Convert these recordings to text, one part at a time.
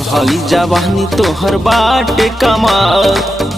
चढ़ली जवानी तोहर बाटे कमाल।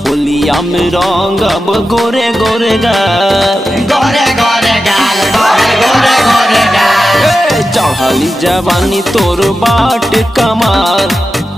बोलिया में रंग अब गोरे गोरे गाल। गोरे गोरे गाल गोरे गोरे गोरे गाल। चढ़ली जवानी तोर बाटे कमाल।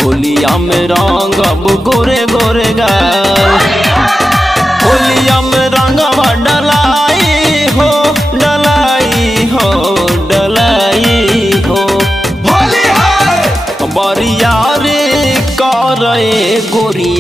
बोलिया में रंग अब गोरे गोरे गाल।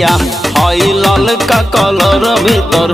गोरिया हई लाल का कलर भीतर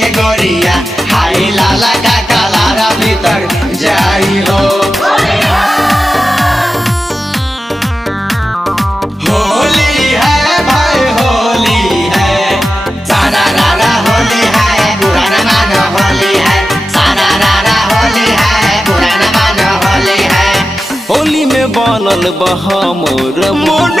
में बनल बहमोर मुंड।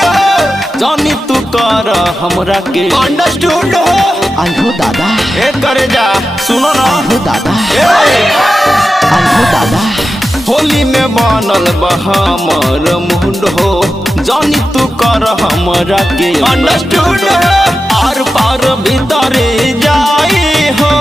जानी तू कर हमरा के। अंडरस्टूड आइहो दादा। ए करे जा। सुनो ना। आइहो दादा। ए! आइहो दादा। होली में बनल बहमर मुंड। हो जानी तू कर हमरा के। अंडरस्टूड आर पार भीतरे जाई हो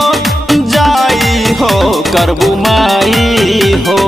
जाई हो करबू माई हो।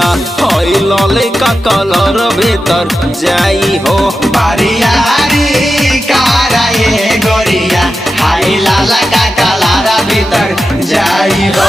हई लले का कलर भीतर जाई हो। बारियारी काराए गोरिया हाय लाला का कलारा भीतर जाई हो।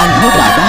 आइहो दादा।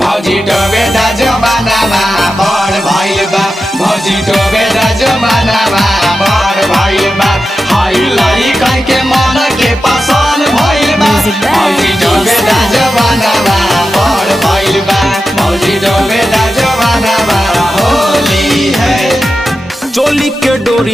भौजी डोबे दा जमानामा बड़ भइल बा। भौजी डोबे दा जमानामा बड़ भइल बा। हाय लाई कह के मन के पसंद भइल बा भौजी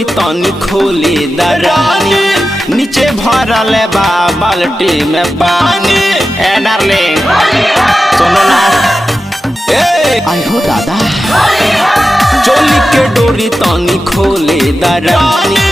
डोरी तनी खोली दरानी। नीचे भरल बा बाल्टी में पानी। ए डार्लिंग। सुनो ना। ए। आइहो दादा। चोली के डोरी तनी खोले दरानी।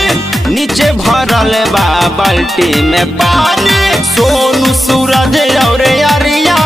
नीचे भरल बा बाल्टी में पानी। सोनू सूरज और अरिया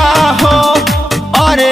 हो। अरे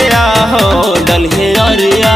हो डलहे अरिया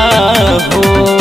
हो।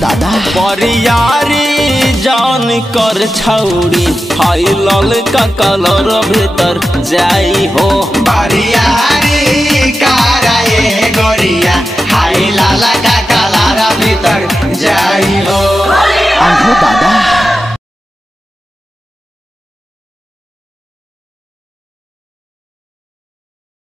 दादा परियारी जान कर छौरी हाई लल का कलर भीतर जाई हो बारियारी